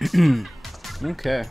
okay.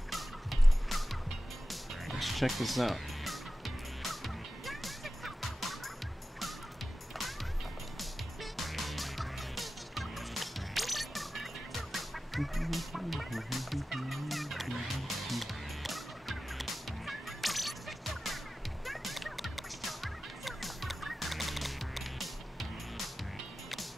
Let's check this out.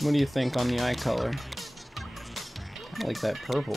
What do you think on the eye color? I like that purple.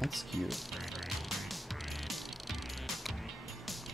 That's cute.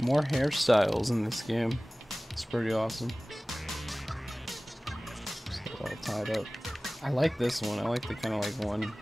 More hairstyles in this game. It's pretty awesome. I like this one. I like the kind of like one.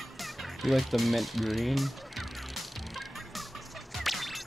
You like the mint green?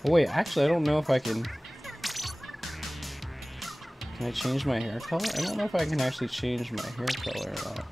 Oh wait, actually I don't know if I can... Can I change my hair color? I don't know if I can actually change my hair color or not.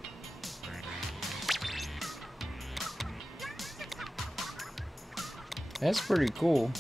That's pretty cool.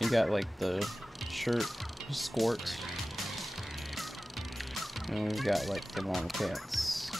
You got like the shirt skort. And we've got like the long pants.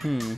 Hmm.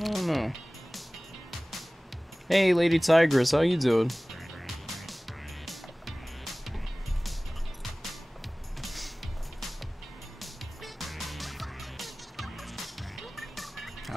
I don't know. Hey, Lady Tigress, how you doing?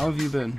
How have you been?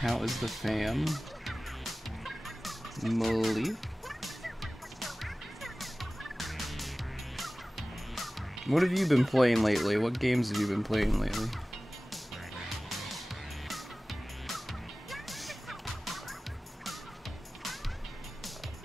How is the fam? Molly? What have you been playing lately? What games have you been playing lately?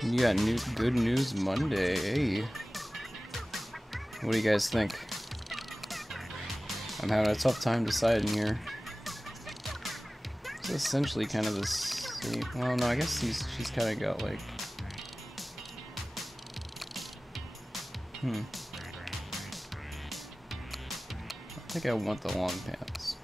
You got new good news Monday. Hey. What do you guys think? I'm having a tough time deciding here. It's essentially kind of the same. Well, no, I guess he's she's kind of got like. Hmm. I think I want the long pants.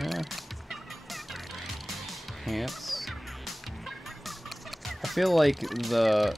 Yeah. Pants. I feel like the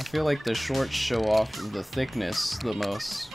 I feel like the shorts show off the thickness the most.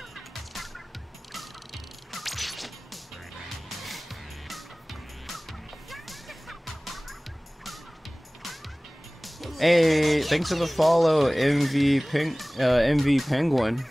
Hey, thanks for the follow, MV Peng uh, MV Penguin.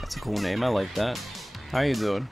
That's a cool name. I like that. How you doing?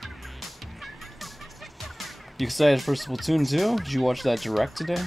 You excited for Splatoon 2? Did you watch that direct today?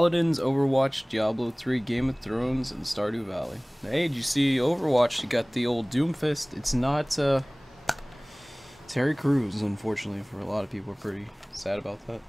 Paladins, Overwatch, Diablo 3, Game of Thrones, and Stardew Valley. Hey, did you see Overwatch? You got the old Doomfist. It's not, uh... Terry Crews, unfortunately, for a lot of people, are pretty sad about that.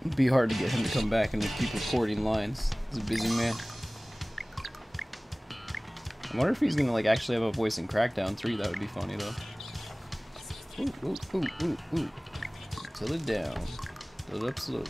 It'd be hard to get him to come back and keep recording lines. He's a busy man. I wonder if he's gonna like actually have a voice in Crackdown 3. That would be funny though. Ooh, ooh, ooh, ooh, ooh. Till it down. Slowly.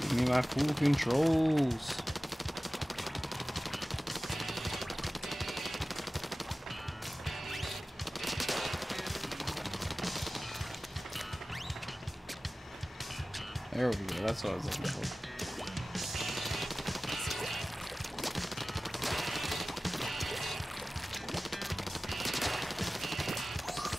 Give me my full controls. There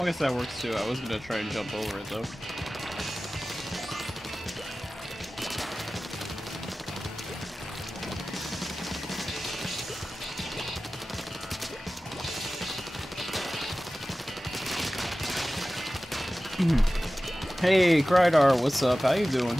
I guess that works too. I was gonna try and jump over it though. Hmm. hey, Krydar, what's up? How you doing?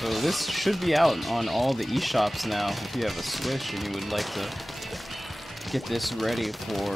So this should be out on all the eShops now if you have a Switch and you would like to get this ready for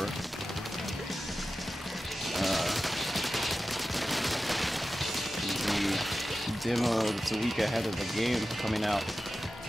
uh, the demo that's a week ahead of the game coming out.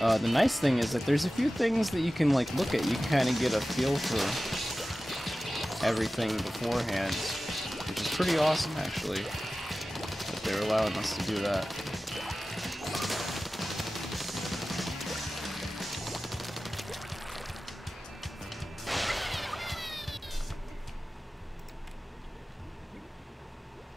Uh, the nice thing is that there's a few things that you can like look at. You kind of get a feel for everything beforehand, which is pretty awesome actually. That they're allowing us to do that.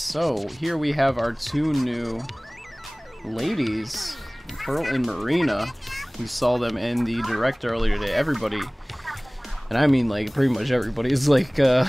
So here we have our two new ladies, Pearl and Marina. We saw them in the direct earlier today. Everybody, and I mean like pretty much everybody, is like uh,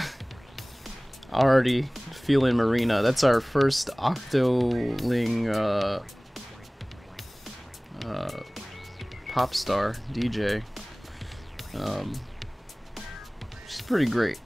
already feeling Marina. That's our first Octoling uh, uh, pop star DJ. Um, she's pretty great.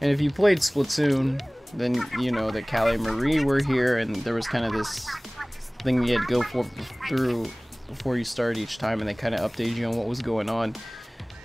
And if you played Splatoon, then you know that Callie and Marie were here, and there was kind of this thing you had to go for through before you start each time, and they kind of updated you on what was going on.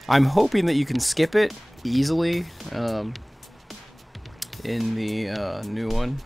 I'm hoping that you can skip it easily um, in the uh, new one.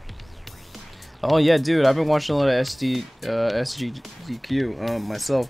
Oh yeah, dude, I've been watching a lot of SD, uh, SGDQ um, myself.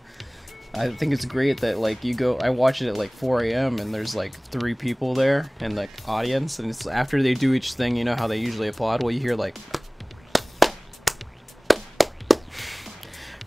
I think it's great that like you go. I watch it at like 4 a.m. and there's like three people there and like audience, and it's after they do each thing. You know how they usually applaud. Well, you hear like,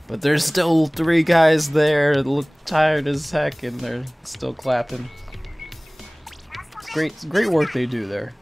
but there's still three guys there look tired as heck, and they're still clapping. It's great, it's great work they do there.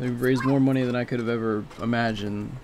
They've raised more money than I could have ever imagined.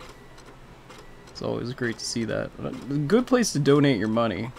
It's always great to see that. A good place to donate your money.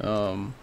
Um,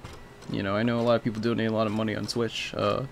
You know, I know a lot of people donate a lot of money on Twitch uh,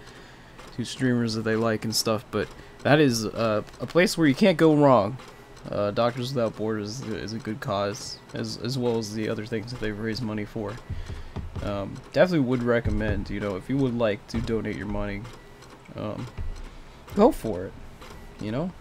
to streamers that they like and stuff, but that is uh, a place where you can't go wrong. Uh, Doctors Without Borders is a good cause, as as well as the other things that they've raised money for. Um, definitely would recommend, you know, if you would like to donate your money, um, go for it. You know,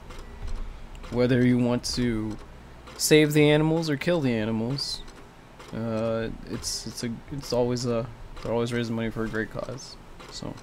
whether you want to save the animals or kill the animals, uh, it's it's a it's always a they're always raising money for a great cause. So.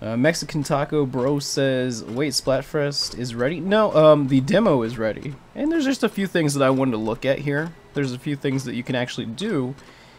Uh, Mexican Taco Bro says, wait, Splatfest is ready? No, um, the demo is ready. And there's just a few things that I wanted to look at here. There's a few things that you can actually do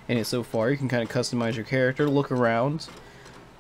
in it so far. You can kind of customize your character, look around,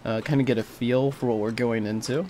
uh, kind of get a feel for what we're going into.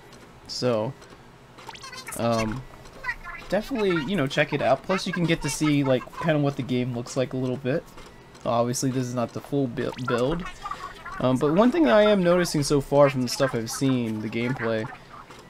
So, um, definitely, you know, check it out. Plus, you can get to see, like, kind of what the game looks like a little bit. Obviously, this is not the full build. Um, but one thing that I am noticing so far from the stuff I've seen, the gameplay,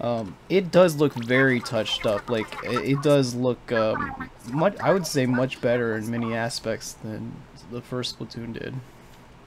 um, it does look very touched up. Like, it, it does look, um, much, I would say much better in many aspects than the first Splatoon did.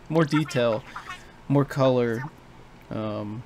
More detail, more color. Um,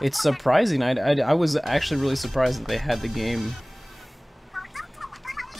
it's surprising. I, I, I was actually really surprised that they had the game,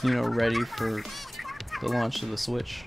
you know, ready for the launch of the Switch.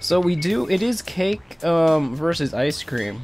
So we do, it is cake um, versus ice cream.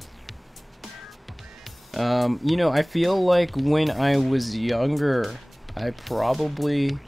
Um, you know, I feel like when I was younger, I probably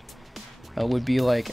uh, would be like,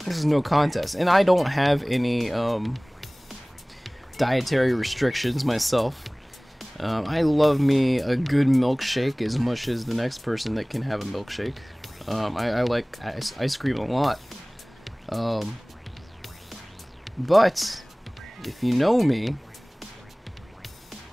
this is no contest. And I don't have any um, dietary restrictions myself. Um, I love me a good milkshake as much as the next person that can have a milkshake. Um, I, I, like ice, ice, cream a lot. Um, but, if you know me,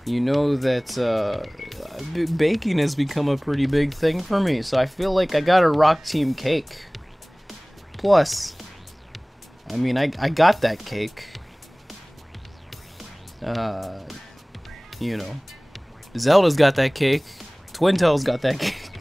you know that uh, baking has become a pretty big thing for me. So I feel like I got a Rock Team cake. Plus, I mean, I, I got that cake. Uh, you know, Zelda's got that cake. Twintell's got that cake.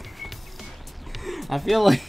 I feel like,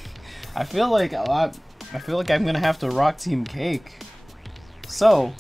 I feel like I, I feel like I'm gonna have to Rock Team cake. So,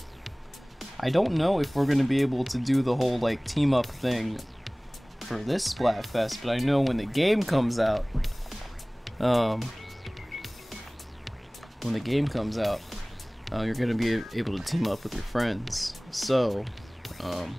I don't know if we're to be able to do the whole, like, team-up thing for this Splatfest, but I know when the game comes out, um, when the game comes out, uh, you're to be able to team up with your friends. So, um,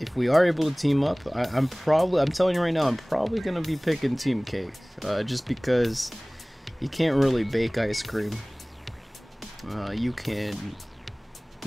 if we are able to team up, I, am probably, I'm telling you right now, I'm probably going to be picking Team Cake, uh, just because you can't really bake ice cream uh, you can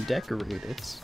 decorate it.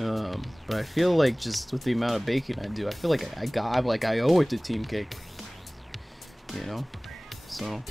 Um, but I feel like just with the amount of baking I do, I feel like I, I got, like I owe it to Team Cake. You know, so.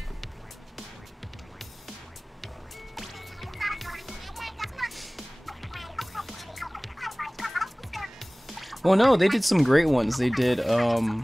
Well, no, they did some great ones. They did um,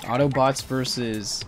Autobots versus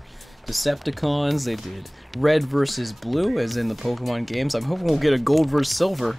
Decepticons. They did red versus blue, as in the Pokemon games. I'm hoping we'll get a gold versus silver.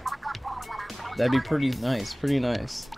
That'd be pretty nice, pretty nice.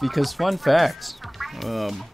Because fun fact, um,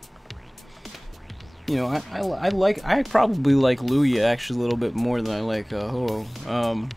you know, I, I, I, like, I probably like Lugia actually a little bit more than I like uh, Ho-Oh. Um,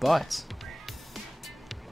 but,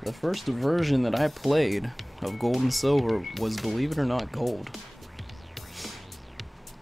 the first version that I played of Gold and Silver was, believe it or not, gold.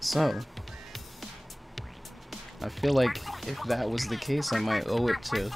So, I feel like if that was the case, I might owe it to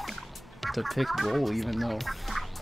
to pick gold, even though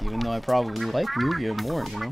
even though I probably like Lugia more, you know.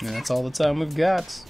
And that's all the time we've got.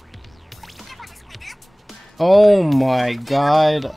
Oh my god.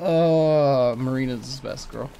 Oh, Marina's the best girl.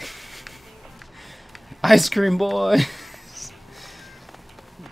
Ice cream boy.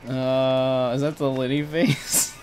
uh, is that the Liddy face?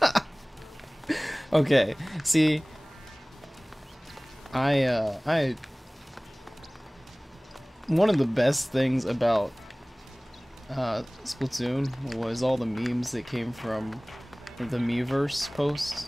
okay, see, I, uh, I, one of the best things about, uh, Splatoon was all the memes that came from the Miiverse posts.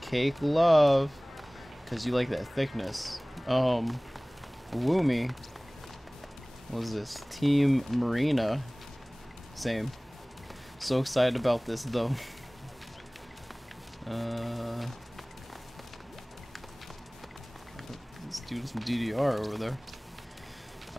Cake love. Because you like that thickness. Um, Woomy. What is this? Team Marina. Same. So excited about this though. uh, let's do some DDR over there.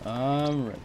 I'm ready.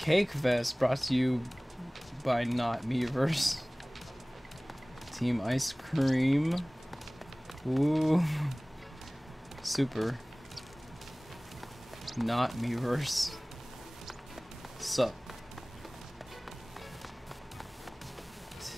Cake Fest brought to you by Not Miiverse. Team Ice Cream. Ooh. Super. Not Miiverse. Sup.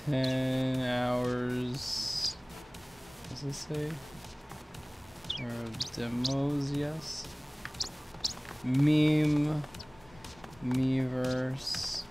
10 hours. What does it say? Or demos, yes. Meme. Miiverse.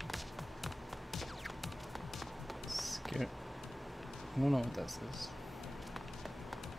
Scare. I don't know what that says.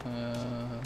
Uh.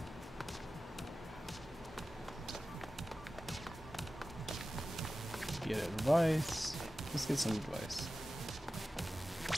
Get advice. Let's get some advice.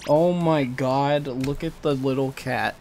Oh my god, look at the little cat.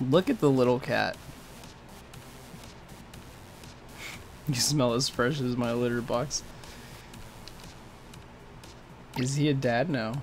Look at the little cat. You smell as fresh as my litter box. Is he a dad now?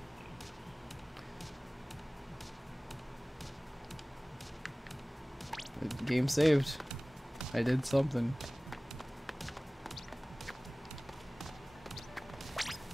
Game saved. I did something.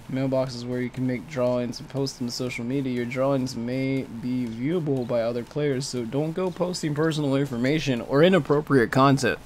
Mailbox is where you can make drawings and post them to social media. Your drawings may be viewable by other players, so don't go posting personal information or inappropriate content.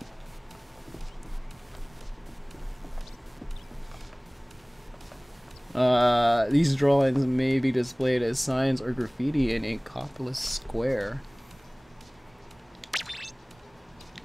Uh, these drawings may be displayed as signs or graffiti in Inkopolis Square.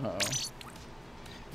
Uh oh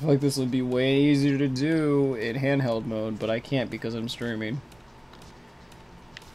I feel like this would be way easier to do in handheld mode, but I can't because I'm streaming.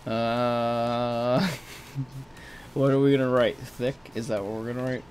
Uh, what are we gonna write? Thick? Is that what we're gonna write?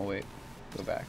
Oh wait, go back.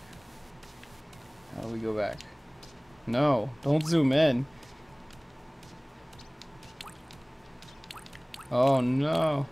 How do we go back? No, don't zoom in. Oh no.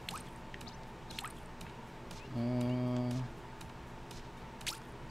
Uh,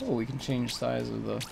oh, we can change size of the.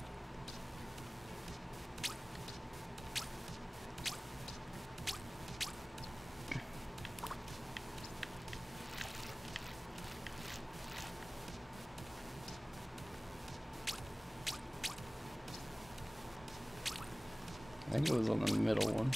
Think it was on the middle one.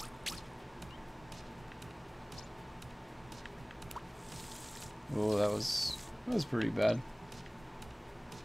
Oh, that was that was pretty bad.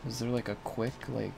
Is there like a quick like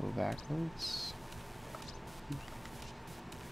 go backwards?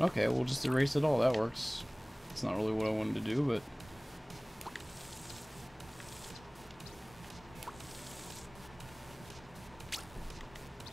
Okay, we'll just erase it all. That works. It's not really what I wanted to do, but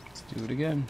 let's do it again.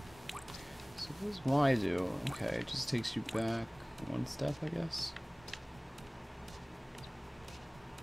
What does Y do? Okay, it just takes you back one step, I guess.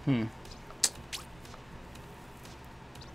Hmm.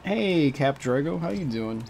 Hey, Cap Drago, how you doing?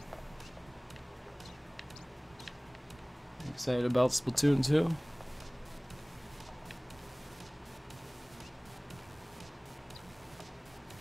Excited about Splatoon 2?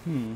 Hmm.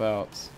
About...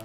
Uh,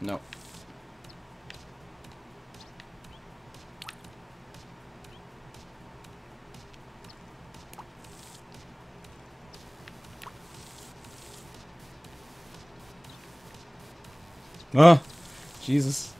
no. Oh, Jesus.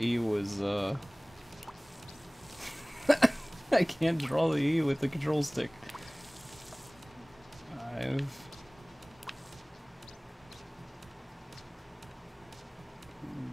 E was, uh... I can't draw the E with the control stick. I've...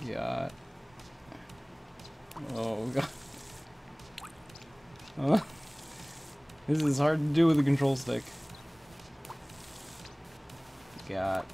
got... Oh, God. Uh, this is hard to do with a control stick. Got...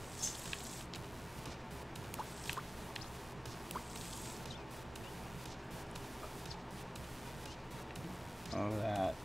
that.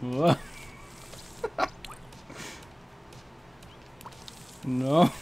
What? no.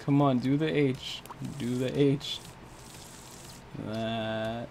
Come on, do the H. Do the H. That.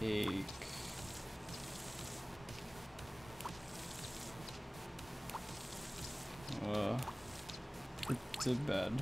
Cake. Uh, to bed.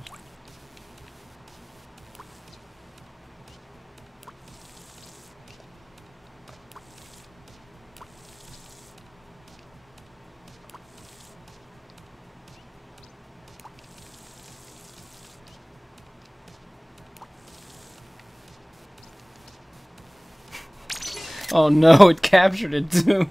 Oh no, it captured it too.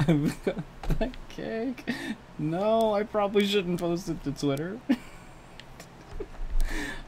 I've got that cake. No, I probably shouldn't post it to Twitter.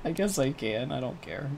I guess I can, I don't care.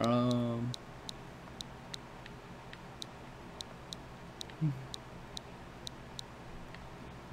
Um...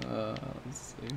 Uh, let's see.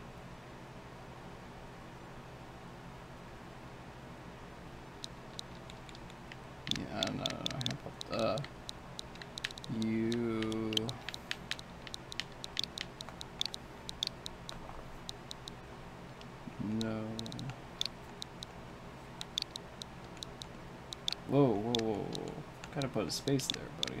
Put a space there, buddy.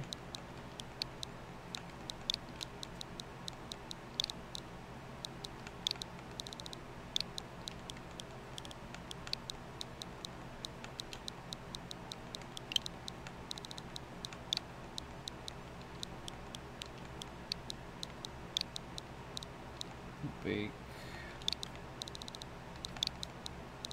Bake.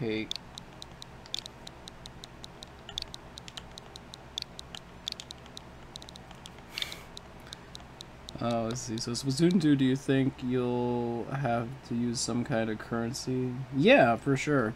cake. Oh, let's see. So Splatoon 2, do you think you'll have to use some kind of currency? Yeah, for sure.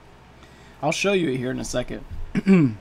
I'll show you it here in a second. um,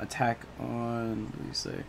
attack on, what do you say?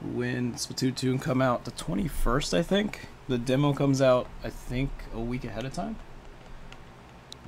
When Splatoon 2 come out the 21st, I think. The demo comes out, I think, a week ahead of time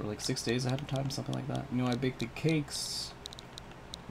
or like six days ahead of time, something like that. You know, I baked the cakes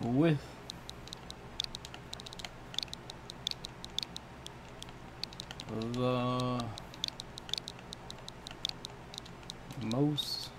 with the most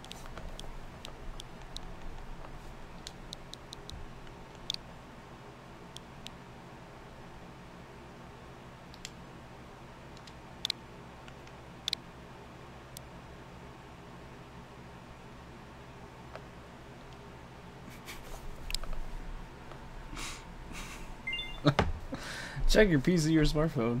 Check your PC or smartphone.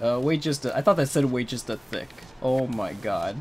Uh, wait just a- I thought that said wait just a thick. Oh my god.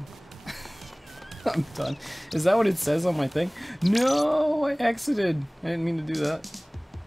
I'm done. Is that what it says on my thing? No, I exited. I didn't mean to do that.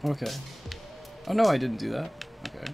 Okay. Oh no, I didn't do that. Okay.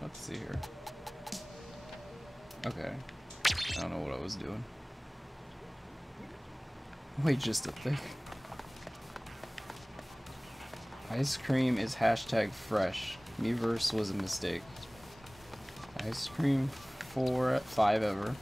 Let's see here. Okay. I don't know what I was doing. Wait just a thick. Ice cream is hashtag fresh. Miiverse was a mistake. Ice cream four five ever.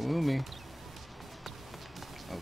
Ooh me.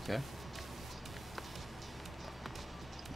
Okay.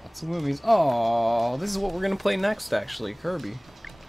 Lots of movies. Oh, this is what we're gonna play next actually, Kirby.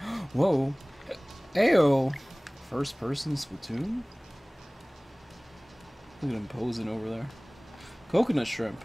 Whoa. Ayo! First person Splatoon? Look at him posing over there. Coconut shrimp.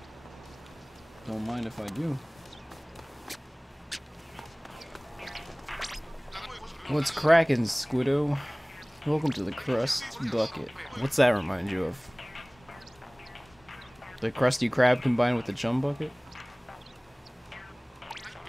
Don't mind if I do. What's cracking, Squiddo? Welcome to the Crust Bucket. What's that remind you of? The Krusty Krab combined with the Chum Bucket?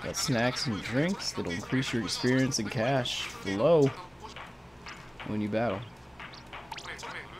Got snacks and drinks that'll increase your experience and cash flow when you battle.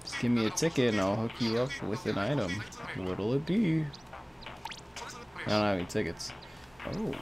Just give me a ticket and I'll hook you up with an item. What'll it be? I don't have any tickets. Oh,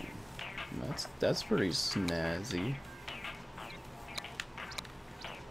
that's that's pretty snazzy.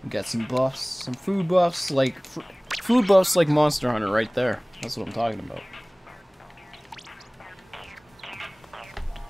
We got some buffs, some food buffs, like food buffs like Monster Hunter right there. That's what I'm talking about.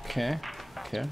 Okay, okay.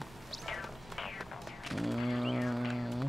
Uh,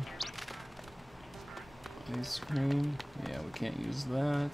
ice cream. Yeah, we can't use that.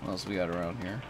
What else we got around here?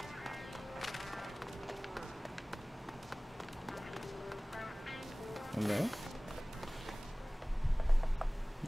Hello?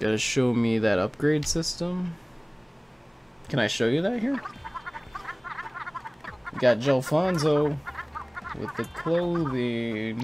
Gotta show me that upgrade system. Can I show you that here? got Jelfonzo with the clothing.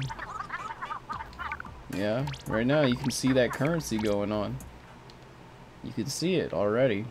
Yeah, right now you can see that currency going on. You can see it already.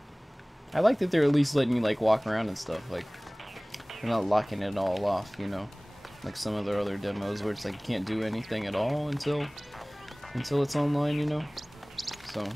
I like that they're at least letting you like walk around and stuff. Like they're not locking it all off, you know. Like some of their other demos where it's like you can't do anything at all until until it's online, you know. So,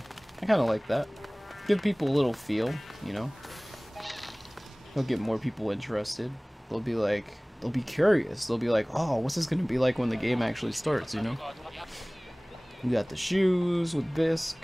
I kind of like that. Give people a little feel, you know. They'll get more people interested. They'll be like, they'll be curious. They'll be like, oh, what's this going to be like when the game actually starts, you know? We got the shoes with Bisk.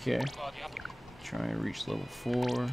Okay. Try and reach level 4.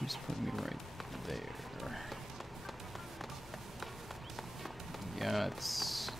Keeps putting me right there. Yeah, it's...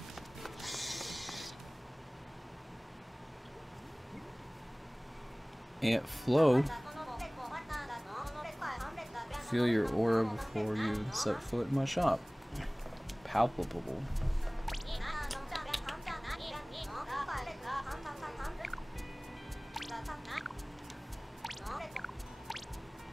Ant Flow. Feel your aura before you set foot in my shop. Palpable.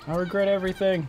I regret everything.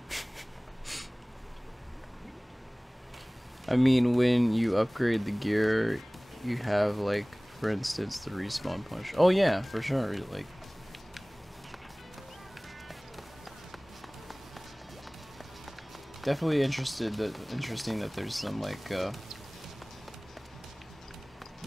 I mean, when you upgrade the gear, you have, like, for instance, the respawn punch. Oh, yeah, for sure. Like, definitely interested that interesting that there's some like uh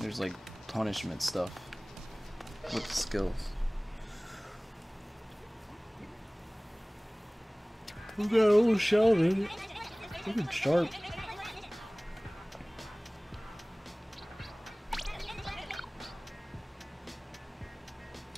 there's like punishment stuff with the skills. We got old Sheldon. Looking sharp.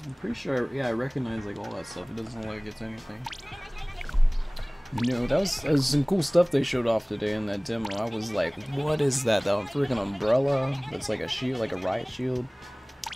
I'm pretty sure, yeah, I recognize like all that stuff. It doesn't look like it's anything. You know, that was, that was some cool stuff they showed off today in that demo. I was like, what is that? That freaking umbrella that's like a shield, like a riot shield.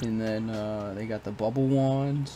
And then uh, they got the bubble wand.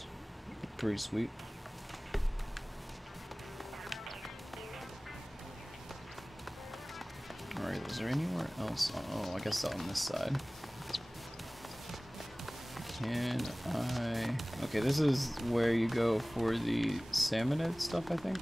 Pretty sweet. Else? Oh, I guess on this side. Can I... Okay, this is where you go for the salmonid stuff, I think.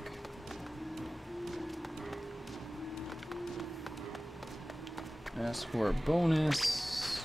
Ask for a bonus.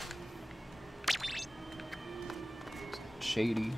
Shady.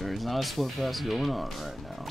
Not a split fest going on right now.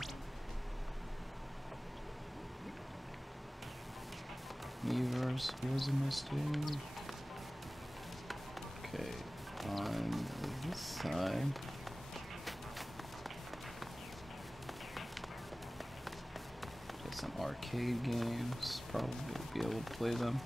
Miiverse, here's a mistake. Okay, on this side. Get some arcade games, probably be able to play them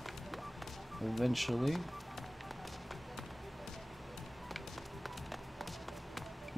eventually.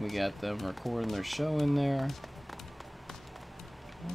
We got them recording their show in there.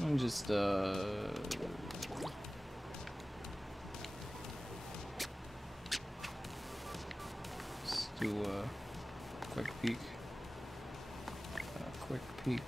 I'm just, uh... let do a quick peek. A quick peek.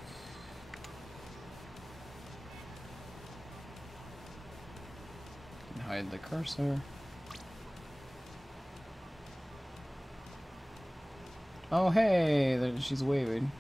hide the cursor. Oh hey, she's waving.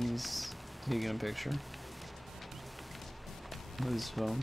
He's taking a picture with his phone.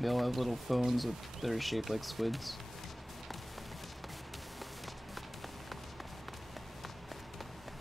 They all have little phones with, that are shaped like squids.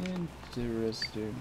Interesting.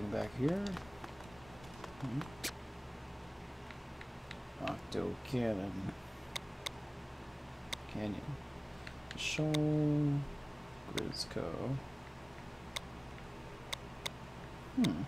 Back here? Hmm. Octo Cannon. Canyon. Show Grizzco. Hmm.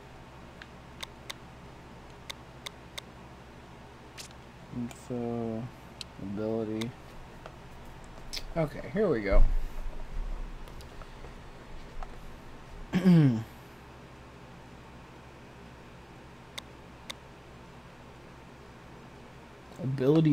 Info ability. Okay, here we go.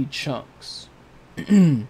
chunks. it's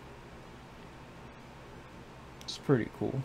pretty cool.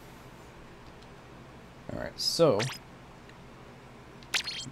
Alright, so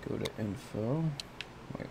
go to info. Wait,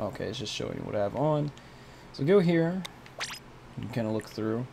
okay, it's just showing you what I have on. So go here. You kind of look through.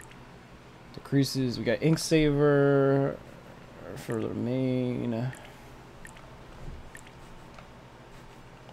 the creases. We got ink saver for the main.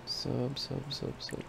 Sub, sub, sub, sub.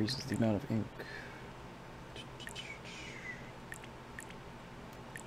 Increases the amount of ink.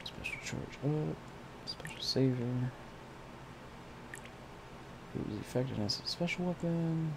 Special charge up. Special saver. The effectiveness of special weapon.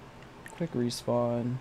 Quick respawn.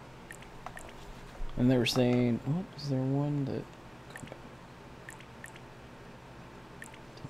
And they were saying, what is there one that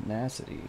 tenacity?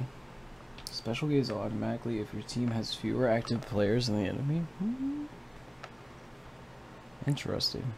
Special gauge automatically if your team has fewer active players than the enemy. Hmm. Interesting.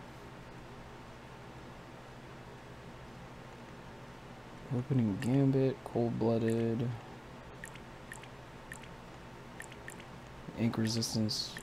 Opening Gambit, Cold Blooded, Ink Resistance,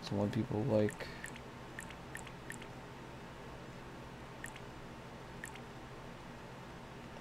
it's one people like.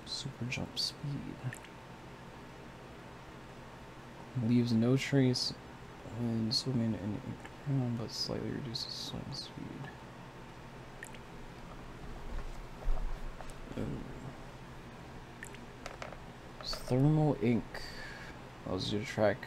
Super jump speed. Leaves no trace when swimming in ground, but slightly reduces swim speed. Thermal ink allows you to track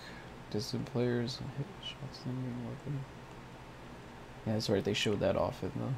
distant players and hit shots lingering weapon. Yeah, that's right, they showed that off in the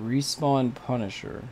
Respawn Punisher.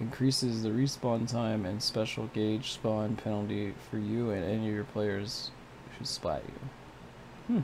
Increases the respawn time and special gauge spawn penalty for you and any of your players who splat you. Hmm.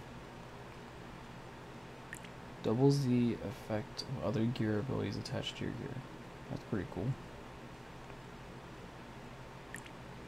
Doubles the effect of other gear abilities attached to your gear. That's pretty cool.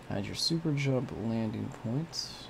Add your super jump landing points.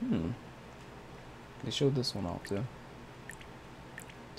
Hmm. They showed this one off too.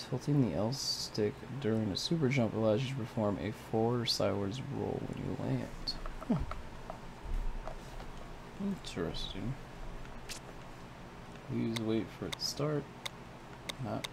Tilting the L stick during a super jump allows you to perform a forward or sideways roll when you land. Huh. Interesting. Please wait for it to start. Not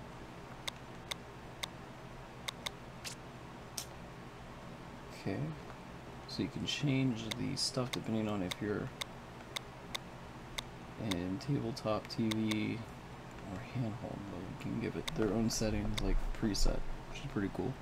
Okay. So you can change the stuff depending on if you're in tabletop TV or handheld mode. Can give it their own settings like preset, which is pretty cool.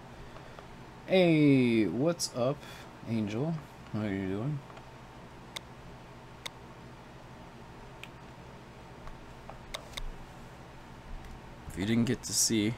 Hey, what's up, Angel? How are you doing? If you didn't get to see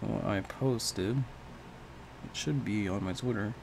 what I posted, it should be on my Twitter.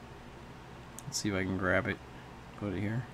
Let's see if I can grab it. Go to here.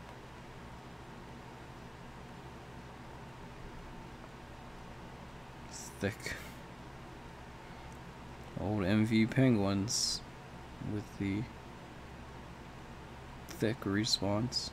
thick. Old MV Penguins with the thick response.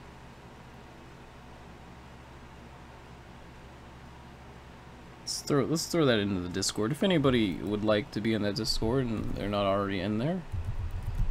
Let's throw, let's throw that into the Discord. If anybody would like to be in that Discord and they're not already in there,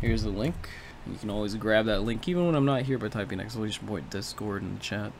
here's the link. You can always grab that link, even when I'm not here, by typing exclamation point Discord in the chat.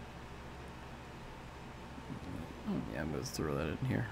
Yeah, I'm going to throw that in here.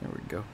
There we go.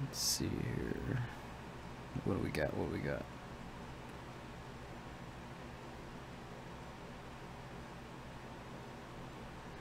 Let's see here. What do we got? What do we got?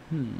Hmm.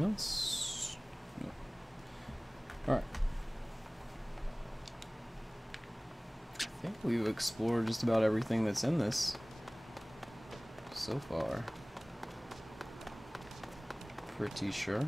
Anything else? No. Alright. I think we've explored just about everything that's in this so far. Pretty sure.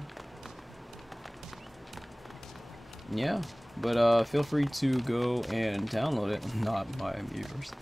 Yeah, but uh, feel free to go and download it. Not my viewers.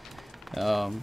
Um,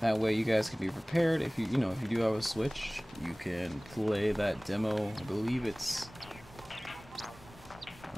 that way you guys can be prepared. If you, you know, if you do have a Switch, you can play that demo. I believe it's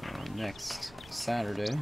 uh, next Saturday.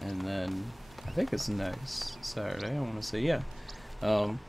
And then, I think it's next Saturday, I want to say, yeah. Um,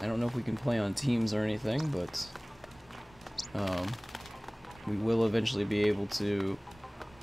I don't know if we can play on Teams or anything, but um, we will eventually be able to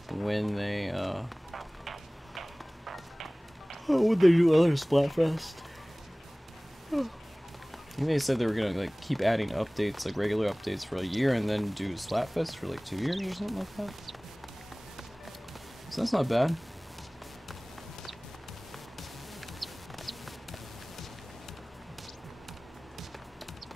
when they, uh, Oh, would they do other Splatfest? I think they said they were gonna like keep adding updates, like regular updates for a year, and then do Splatfest for like two years or something like that. So that's not bad.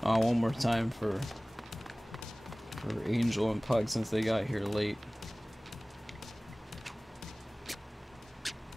Oh, one more time for for Angel and Pug since they got here late.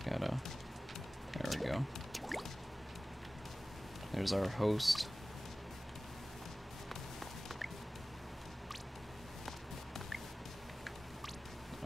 Gotta there we go. There's our host.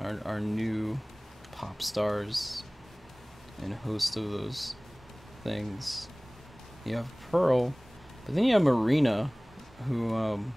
Our, our new pop stars and host of those things. You have Pearl, but then you have Marina, who um,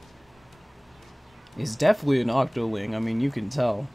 is definitely an Octoling. I mean, you can tell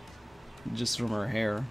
just from her hair.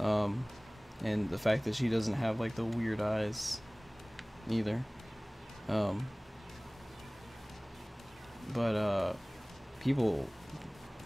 Um, and the fact that she doesn't have like the weird eyes either um but uh people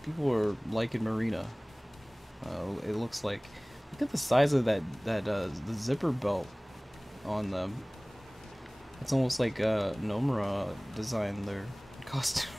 people are liking marina uh, it looks like look at the size of that that uh the zipper belt on them it's almost like uh nomura designed their costume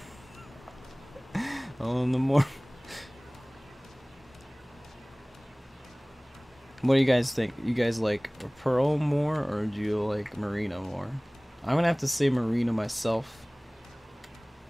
oh the more What do you guys think? You guys like Pearl more or do you like Marina more? I'm gonna have to say Marina myself.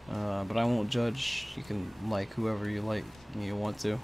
Uh, but I won't judge. You can like whoever you like you want to.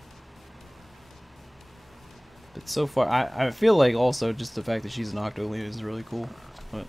But so far, I, I feel like also just the fact that she's an Octoling is really cool. But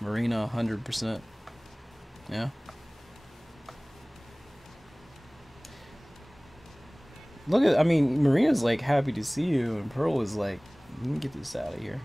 Marina, 100%. Yeah. Look at, I mean, Marina's like happy to see you, and Pearl is like, let me get this out of here.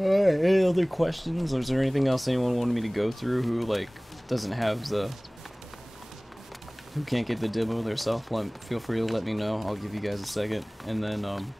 Alright, any other questions? Or is there anything else anyone wanted me to go through who, like, doesn't have the... Who can't get the demo themselves? Feel free to let me know. I'll give you guys a second. And then, um...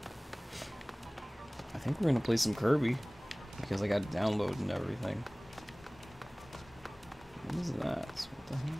I think we're gonna play some Kirby because I got it downloaded and everything. What is that? What the hell?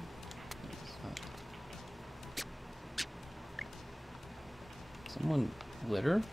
Someone litter?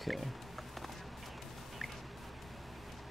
Okay.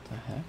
The heck?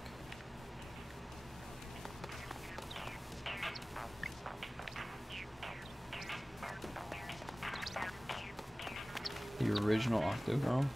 The original Octogirl.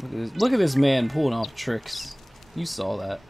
Look at this look at this man pulling off tricks. You saw that.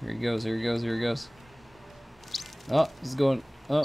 Here he goes, here he goes, here he goes. Oh, he's going oh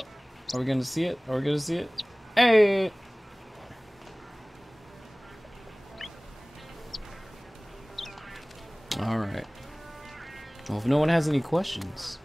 Are we gonna see it? Are we gonna see it? Hey! Alright. Well, if no one has any questions...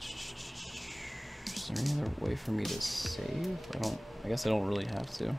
Is there any other way for me to save? I don't... I guess I don't really have to.